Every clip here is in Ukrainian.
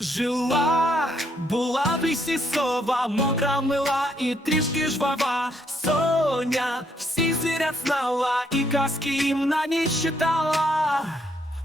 Жила, була в лісі сова, мокра мила і трішки жвава. Соня всіх звірят знала і казки їм на ніч читала.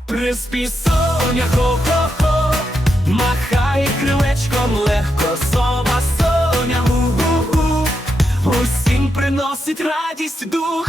Приспі Соня, хо-хо-хо, махає крилечком легко, сова Соня, гу-гу-гу, усім приносить радість дух.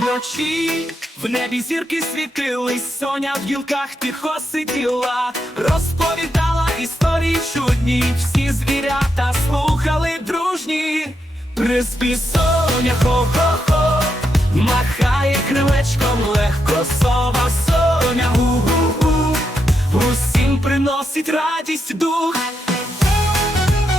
Вночі в небі зірки світились, Соня в гілках тихо сиділа, розповідала історії чудні, всі звірята слухали дружні. Приспі Соня, хо-хо-хо, махає крилечком легко, сова Соня, гу-гу-гу, усім приносить радість дух.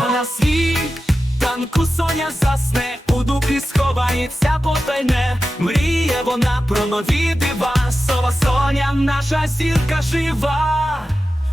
На світанку Соня засне, у дупі сховається потайне. Мріє вона про нові дива, сова Соня, наша зірка жива.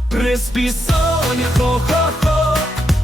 Приспі Соня, хо-хо-хо,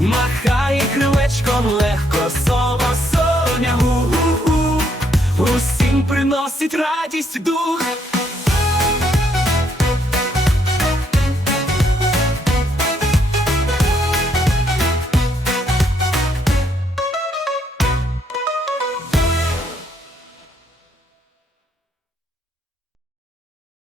махає крилечком легко, сова Соня, гу-гу-гу, усім приносить радість дух.